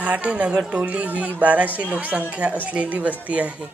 रहाटे नगर टोली ही बाराशे लोकसंख्या असलेली वस्ती आहे.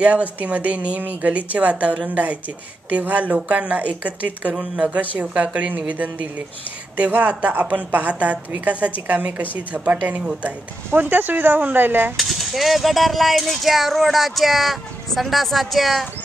या वस्तीमध्ये नेहमी गलिच्छ वातावरण राहायचे. तेव्हा लोकांना एकत्रित करून नगरसेवकाकडे निवेदन दिले. तेव्हा आता आपण पाहतात विकासाची कामे कशी झपाट्याने होत आहेत. कोणत्या सुविधा होऊन राहिल्या? हे गटार लाईनीच्या रोडाच्या संडासाच्या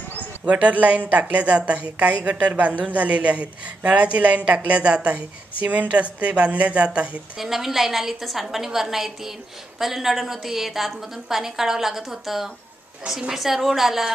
गटर लाईन टाकल्या जात आहे. काही गटर बांधून झालेले आहेत. नळाची लाईन टाकल्या जात आहे. सिमेंट रस्ते बांधल्या जात आहेत. ते नवीन लाईन आली तर सांडपाणी वरनं येतील. पहिले नळ नव्हती येत. आतमधून पाणी काढावं लागत होतं. सिमेंटचा रोड आला.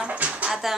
आता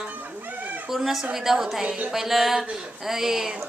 पूर्ण सुविधा होत आहे. पहिलं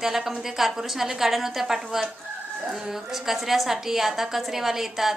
त्याला का म्हणते कॉर्पोरेशनवाले गाड्या नव्हत्या पाठवत. कचऱ्यासाठी. आता कचरेवाले येतात.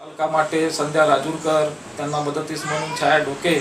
अलका माटे संध्या राजूरकर त्यांना मदतीस म्हणून छाया ढोके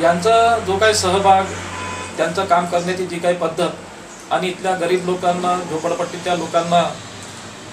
यांचा जो काही सहभाग त्यांचं काम करण्याची जी काही पद्धत आणि इथल्या गरीब लोकांना झोपडपट्टीच्या लोकांना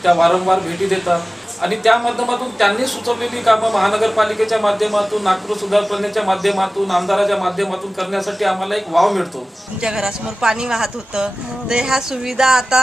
त्या वारंवार भेटी देतात. आणि त्या माध्यमातून त्यांनी सुचवलेली कामं महानगरपालिकेच्या माध्यमातून नागपूर सुधार प्रणालीच्या माध्यमातून आमदाराच्या माध्यमातून करण्यासाठी आम्हाला एक वाव मिळतो. तुमच्या घरासमोर पाणी वाहत होतं. तर ह्या सुविधा आता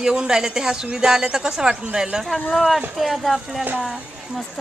येऊन राहिल्या. तर ह्या सुविधा आल्या तर कसं वाटून राहिलं? चांगलं वाटते आता आपल्याला. मस्त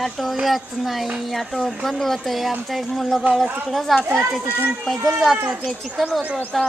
ऑटो येत नाही ऑटो बंद होतंय. आमच्या मुलं बाळ तिकडं जात होते तिथून पैदल जात होते चिखल होत होता.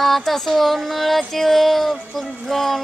आता सोनळाची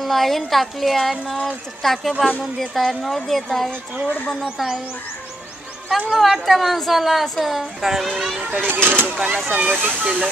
लाईन टाकली आहे नळ टाके बांधून देत आहे नळ देत आहेत रोड बनवत आहे. चांगलं वाटतं माणसाला असं. कडे गेलं लोकांना संघटित केलं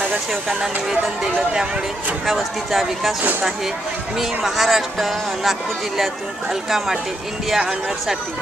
नगरसेवकांना निवेदन दिलं त्यामुळे ह्या वस्तीचा विकास होत आहे. मी महाराष्ट्र नागपूर जिल्ह्यातून अलका माटे इंडिया अनरसाठी